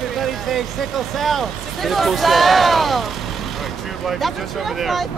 Everybody say sickle cell. Sickle cell. Tree of Life That's is just over there. life.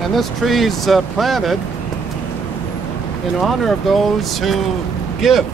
And this tree's uh, planted in honor of those who give.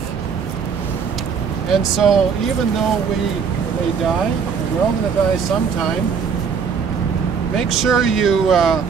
And so even though we may die, we're all going to die sometime, make sure you uh,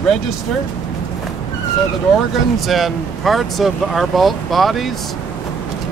register so that organs and parts of our bodies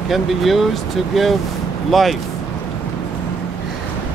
can be used to give life.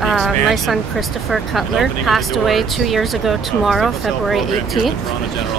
Uh, my son Christopher Cutler passed away two years ago tomorrow, February 18th,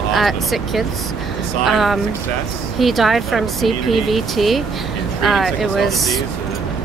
at Sick Kids. Um, he died from CPVT. Uh, it was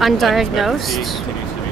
undiagnosed,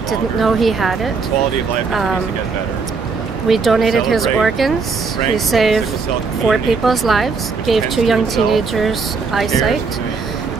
didn't know he had it. Quality of life Um, to get better. We donated his organs. strength We of the saved four people's lives, gave two young teenagers eyesight,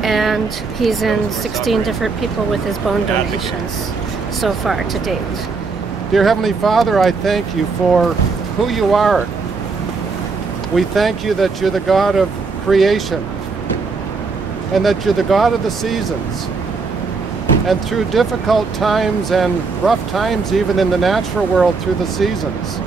and he's in those who are 16 different people with his bone donations so far to date. Dear Heavenly Father, I thank you for who you are. We thank you that you're the God of creation and that you're the God of the seasons. And through difficult times and rough times, even in the natural world, through the seasons,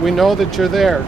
we know that you're there.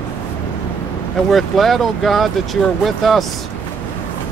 And we're glad, oh God, that you are with us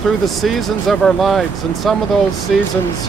through the seasons of our lives. And some of those seasons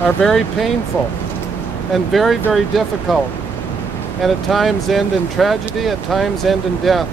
are very painful and very, very difficult, and at times end in tragedy, at times end in death.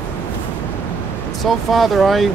So, Father, I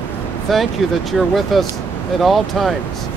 thank you that you're with us at all times.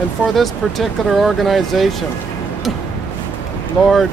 And for this particular organization, Lord,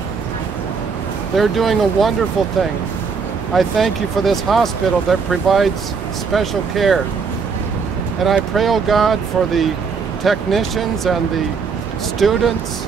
they're doing a wonderful thing. I thank you for this hospital that provides special care. And I pray, oh God, for the technicians and the students,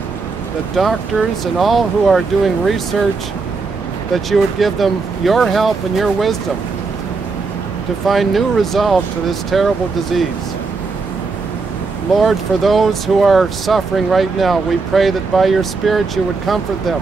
the doctors, and all who are doing research, that you would give them your help and your wisdom to find new resolve to this terrible disease. Lord, for those who are suffering right now, we pray that by your Spirit you would comfort them.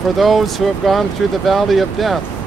For those who have gone through the valley of death,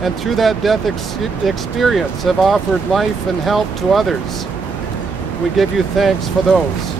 and through that death ex- experience have offered life and help to others, we give you thanks for those.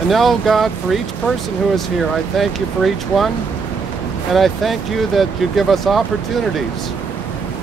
And now, God, for each person who is here, I thank you for each one, and I thank you that you give us opportunities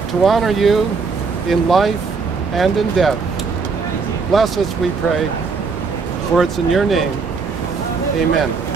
to honor you in life and in death. Bless us, we pray, for it's in your name. Amen.